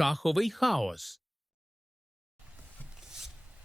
Шаховий хаос.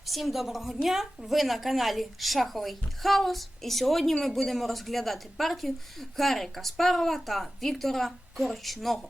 Всім доброго дня! Ви на каналі Шаховий Хаос. І сьогодні ми будемо розглядати партію Гаррі Каспарова та Віктора Корчного.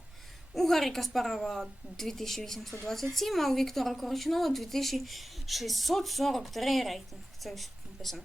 У Гаррі Каспарова 2827, а у Віктора Корчного 2643 рейтинг. Це ось тут написано.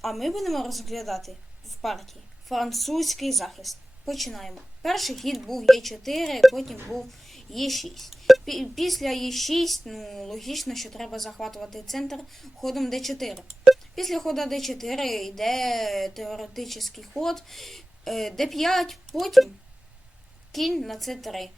А ми будемо розглядати в партії французький захист. Починаємо. Перший хід був Е4, потім був Е6. Після Е6, ну, логічно, що треба захватувати центр ходом Д4. Після хода Д4 йде теоретичний ход е, Д5, потім кінь на С3.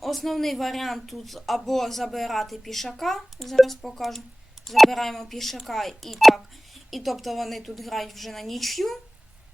Основний варіант тут або забирати пішака, зараз покажу. Забираємо пішака і так. І тобто вони тут грають вже на нічю,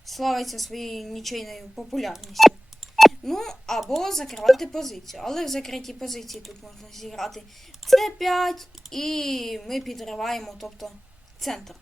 славиться своєю нічийною популярністю. Ну, або закривати позицію. Але в закритій позиції тут можна зіграти С5 і ми підриваємо, тобто центр.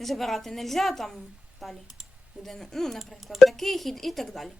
Забирати не можна, там далі буде, ну, наприклад, такий хід і так далі.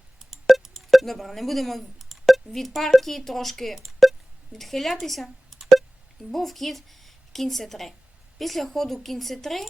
Добре, не будемо від партії трошки відхилятися. Був хід кінь С3. Після ходу кінь С3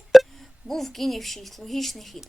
був кінь F6, логічний хід.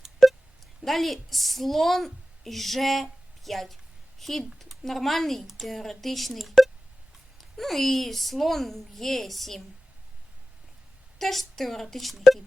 Далі слон Ж5. Хід нормальний, теоретичний. Ну і слон Е7. Теж теоретичний хід.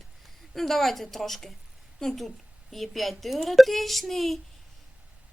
Ну, давайте трошки. Ну тут Е5 теоретичний,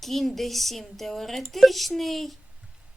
кінь Д7 теоретичний,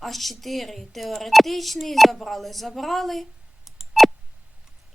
H4 теоретичний, забрали, забрали.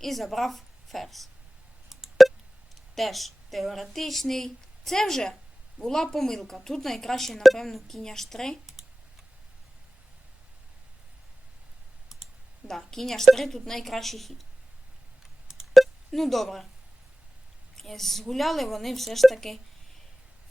І забрав ферзь. Теж теоретичний. Це вже була помилка. Тут найкраще, напевно, кінь H3. Да, кінь H3 тут найкращий хід. Ну, добре. Е, Згуляли вони все ж таки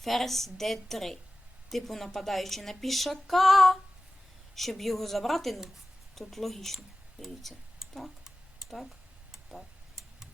ферзь D3. Типу нападаючи на пішака. Щоб його забрати, ну, тут логічно. Дивіться. Так, так, так.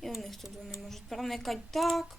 І у них тут вони можуть проникати так.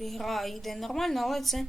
Гра йде нормально, але це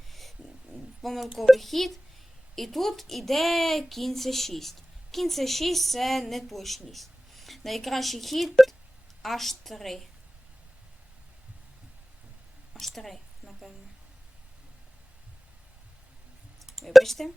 помилковий хід. І тут іде кінь С6. Кінь С6 це неточність. Найкращий хід H3. H3, напевно. Вибачте.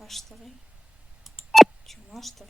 H3. Чому H3?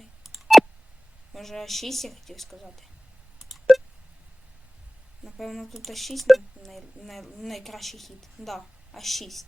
Може H6 я хотів сказати. Напевно, тут А6 най, най, найкращий хід. Да, А6.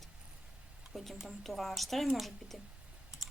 Потім там тура H3 може піти.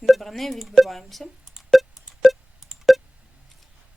Добре, не відбиваємося.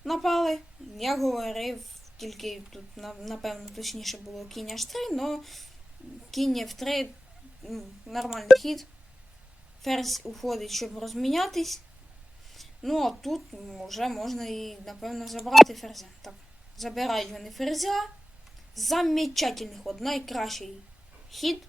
Напали. Я говорив, тільки тут, напевно, точніше було кінь H3, але кінь F3 ну, нормальний хід. Ферзь уходить, щоб розмінятись. Ну, а тут вже можна і, напевно, забрати ферзя. Так, забирають вони ферзя. Замечательний ход, найкращий хід.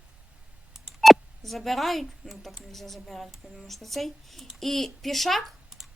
Забирають, ну так нельзя забирати, тому що цей. І пішак,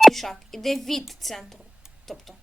пішак іде від центру. Тобто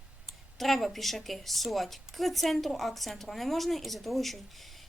треба пішаки сувати к центру, а к центру не можна, із-за того, що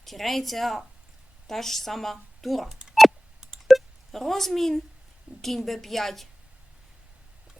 тіряється та ж сама тура. Розмін, кінь Б5.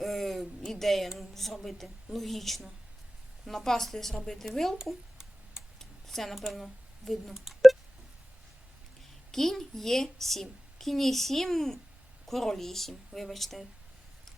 Е, ідея ну, зробити логічно. Напасти зробити вилку. Це, напевно, видно. Кінь Е7. Кінь Е7, король Е7, вибачте.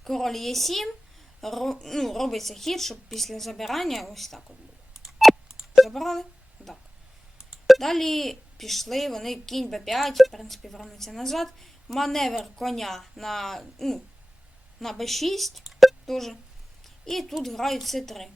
Король Е7 ро, ну, робиться хід, щоб після забирання ось так от було. Забрали? Так. Далі пішли вони кінь Б5, в принципі, вернуться назад. Маневр коня на, ну, на Б6 теж. І тут грають С3.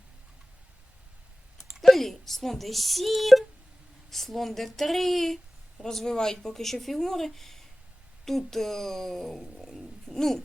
Далі слон d7, слон d3, розвивають поки що фігури. Тут, е, ну,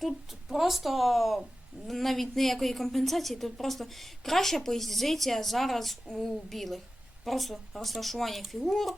тут просто навіть ніякої компенсації, тут просто краща позиція зараз у білих. Просто розташування фігур,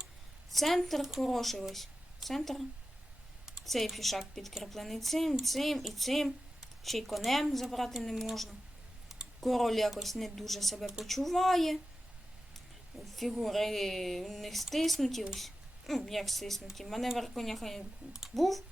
центр хороший ось. Центр. Цей пішак підкріплений цим, цим і цим. Ще й конем забрати не можна. Король якось не дуже себе почуває. Фігури у них стиснуті ось. Ну, як стиснуті. Маневр коня був.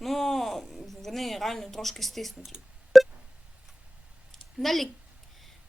Ну, вони реально трошки стиснуті. Далі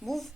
був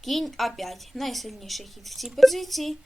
кінь А5, найсильніший хід в цій позиції.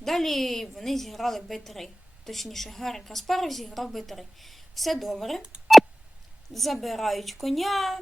Далі вони зіграли Б3. Точніше, Гаррі Каспаров зіграв Б3. Все добре. Забирають коня.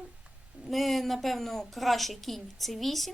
Е, Напевно, краще кінь С8.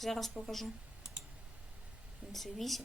Зараз покажу. Кінь С8.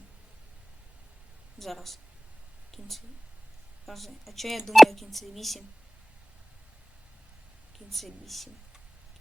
Зараз. Кінь С8. А що я думаю кінь С8? Кінь С8.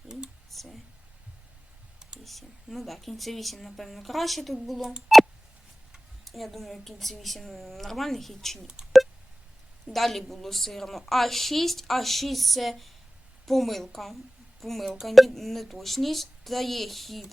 Кінь С8. Ну так, кінь С8, напевно, краще тут було. Я думаю, кінь С8 нормальний хід чи ні. Далі було сирно А6, А6 це помилка. Помилка, ні, неточність. Дає хід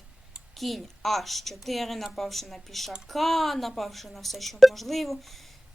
кінь H4, напавши на пішака, напавши на все, що можливо.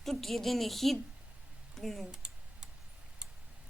Тут єдиний хід, ну,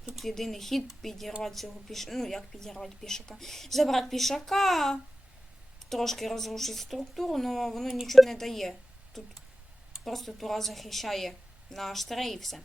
тут єдиний хід підірвати цього пішака. Ну, як підірвати пішака? Забрати пішака, трошки розрушити структуру, але воно нічого не дає. Тут просто тура захищає на H3 і все.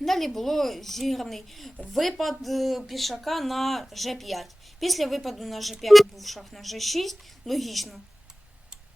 Далі було зіграний випад е, пішака на G5. Після випаду на G5 був шах на G6. Логічно.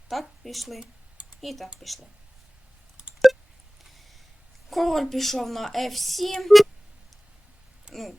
Так пішли. І так пішли. Король пішов на F7. Ну.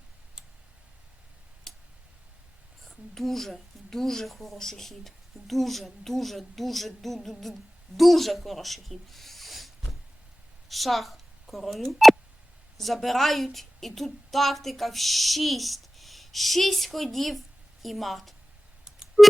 Дуже, дуже хороший хід. Дуже, дуже, дуже, дуже, дуже хороший хід. Шах королю забирають, і тут тактика в 6. 6 ходів і мат.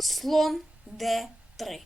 Слон Д3.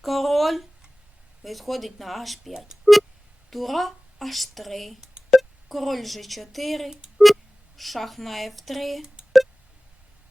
Король відходить на H5. Тура H3. Король G4. Шах на F3.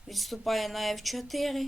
Відступає на F4.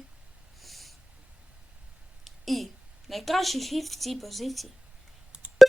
І найкращий хід в цій позиції.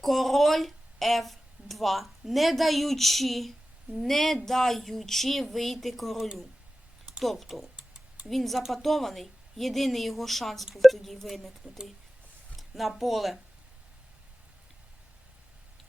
Король F2. Не даючи, не даючи вийти королю. Тобто, він запатований. Єдиний його шанс був тоді виникнути на поле.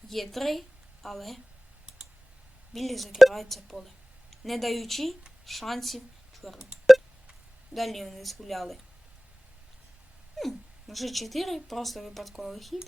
Є три, але білі закривають це поле. Не даючи шансів чорним. Далі вони згуляли. G4, просто випадковий хід.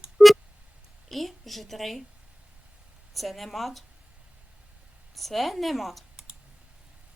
І G3. Це не мат. Це не мат.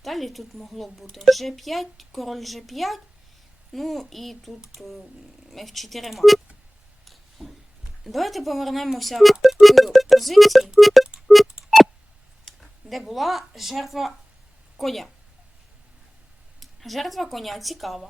Далі тут могло бути G5, король G5. Ну і тут е, F4 мат. Давайте повернемося к позиції, де була жертва коня. Жертва коня цікава.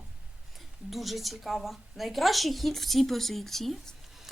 Дуже цікава. Найкращий хід в цій позиції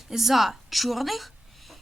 за чорних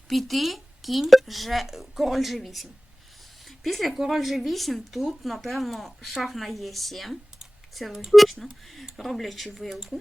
піти кінь Ж... король G8. Після король G8 тут, напевно, шах на Е7. Це логічно. Роблячи вилку.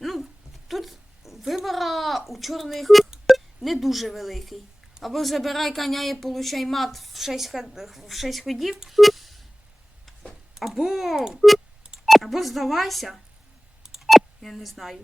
Ну, тут вибора у чорних не дуже великий. Або забирай коня і получай мат в 6, ход... в 6 ходів. Або. Або здавайся. Я не знаю.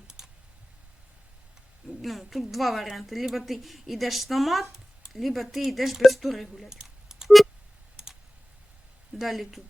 Ну, тут два варіанти. Либо ти йдеш на мат, либо ти йдеш без тури гулять. Далі тут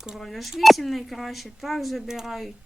король H8 найкраще. Так забирають.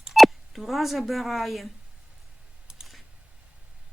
Тура забирає.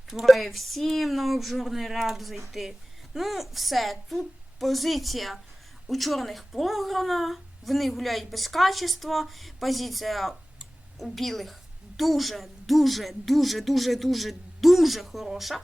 Тура F7 на обжорний ряд зайти. Ну, все. Тут позиція у чорних програна. Вони гуляють без качества. Позиція у білих дуже, дуже, дуже, дуже, дуже, дуже хороша.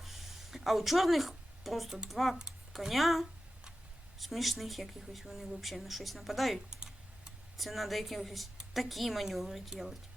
А у чорних просто два коня. Смішних якихось вони взагалі на щось нападають. Це треба якихось такі маневри робити.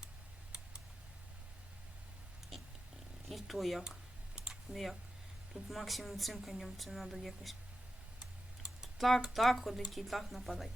І, то як. Ну як. Тут максимум цим конем це треба якось. Так, так ходить і так нападати.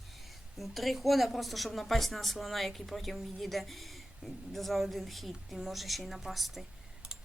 Ну, три хода просто, щоб напасть на слона, який потім відійде за один хід. І може ще й напасти.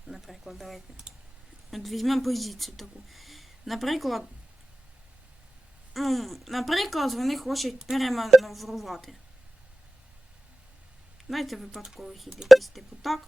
Наприклад, давайте. От візьмемо позицію таку. Наприклад. Ну, наприклад, вони хочуть переманеврувати. Дайте випадковий хід якийсь типу так.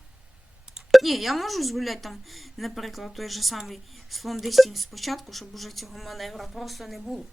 Ні, я можу згуляти там, наприклад, той же самий слон D7 спочатку, щоб уже цього маневра просто не було.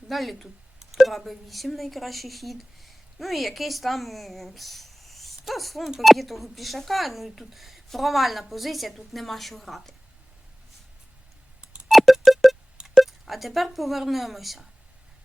Далі тут тура B8 найкращий хід. Ну і якийсь там та слон поб'є того пішака, ну і тут провальна позиція, тут нема що грати. А тепер повернемося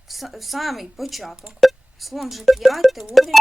в, са- в самий початок. Слон G5, теорія.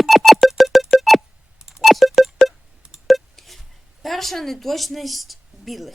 Перша неточність білих.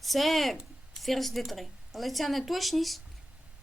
Це ферзь D3. Але ця неточність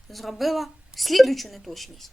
зробила слідучу неточність.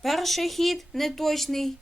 Перший хід неточний.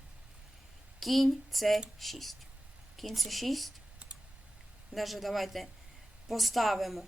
Кінь С6. Кінь С6. Даже давайте поставимо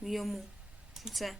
йому, що це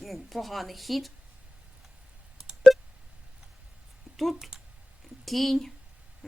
ну, поганий хід. Тут кінь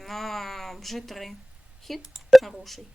на G3. Хід хороший.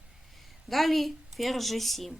Далі ферзь G7.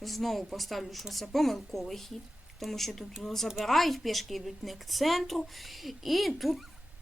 Знову поставлю, що це помилковий хід. Тому що тут забирають, пішки йдуть не к центру. І тут,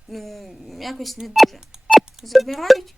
ну, якось не дуже. Забирають.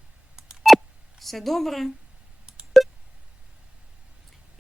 Все добре.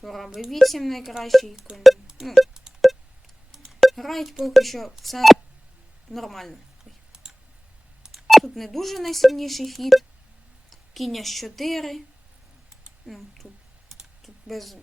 Тура Б8 найкращий. Ну, грають поки що все нормально. Тут не дуже найсильніший хід. Кінь H4. Ну, тут, тут без.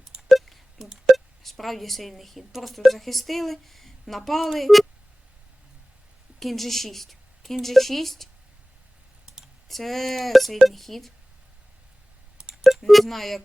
Тут справді сильний хід. Просто захистили, напали. Кінь G6. Кінь G6. Це сильний хід. Не знаю, як,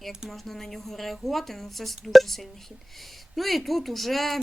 як можна на нього реагувати, але це дуже сильний хід. Ну і тут уже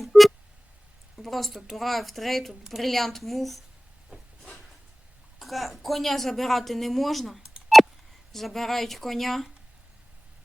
просто тура F3, тут брилянт мув. Коня забирати не можна. Забирають коня.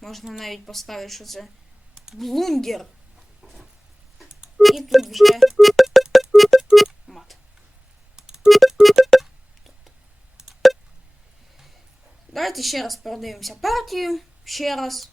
Можна навіть поставити, що це блундер. І тут вже ще раз продивимося партію. Ще раз.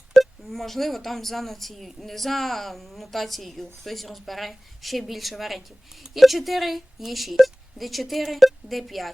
Можливо, там за ноцією, не за нотацією хтось розбере ще більше варіантів. Є4, Є6, Д4, Д5.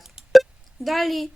Далі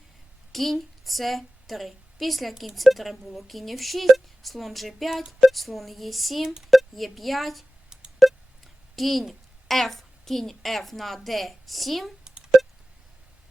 кінь С3. Після кінь С3 було кінь F6, слон G5, слон Е7, Е5, кінь F, кінь F на D7.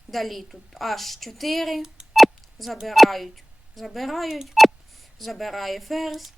Далі тут H4. Забирають, забирають, забирає ферзь,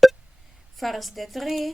ферзь D3,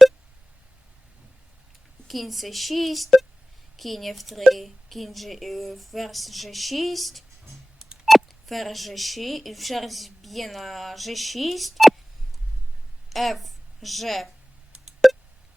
кінь С6, кінь F3, кінь G, е, ферзь G6, ферзь G6, ферзь б'є на G6, F, G,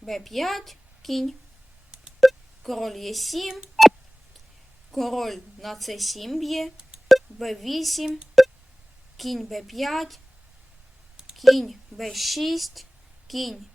B5, кінь, король Е7, король на С7 б'є, Б8, кінь Б5, кінь Б6, кінь,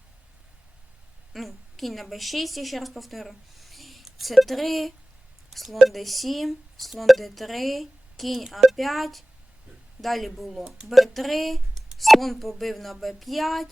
ну, кінь на Б6, я ще раз повторю. С3, слон Д7, слон Д3, кінь А5. Далі було Б3, слон побив на Б5,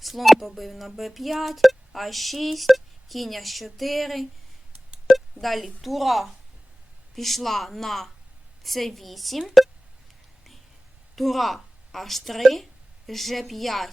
слон побив на Б5, А6, кінь А4. Далі тура пішла на С8. Тура H3, G5,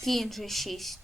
кінь G6,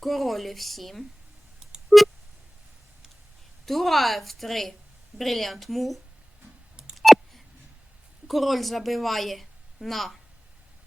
король F7, Тура F3, бриллиант мув. Король забиває на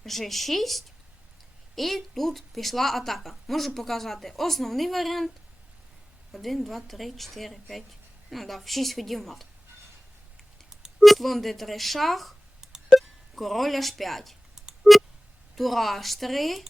G6. І тут пішла атака. Можу показати основний варіант. 1, 2, 3, 4, 5. Ну да, 6 ходів мат. Слон d3 шах, король h5. Тура h3,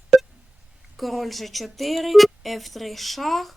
король g4, f3 шах,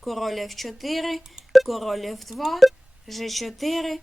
король f4, король f2, g4.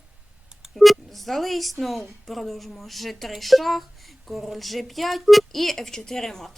Здались, ну, продовжимо. G3 шах, король g5 і f4 мат.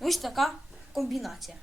Ось така комбінація.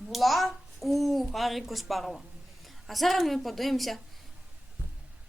Була у Гаррі Каспарова. А зараз ми подивимося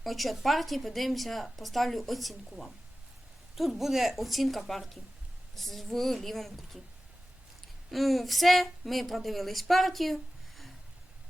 отчет партії, подивимося, поставлю оцінку вам. Тут буде оцінка партії в лівому куті. Ну, все, ми продивились партію.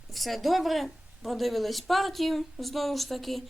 Все добре. продивились партію, знову ж таки.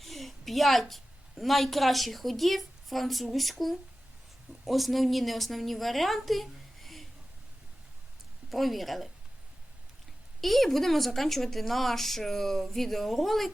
5 найкращих ходів французьку. Основні, не основні варіанти. Провірили. І будемо закінчувати наш е, відеоролик.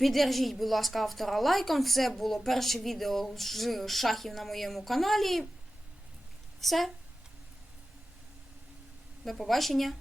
Піддержіть, будь ласка, автора лайком. Це було перше відео з шахів на моєму каналі. Все. До побачення.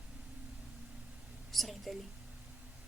Зрителі.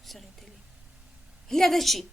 Зрителі. Глядачі.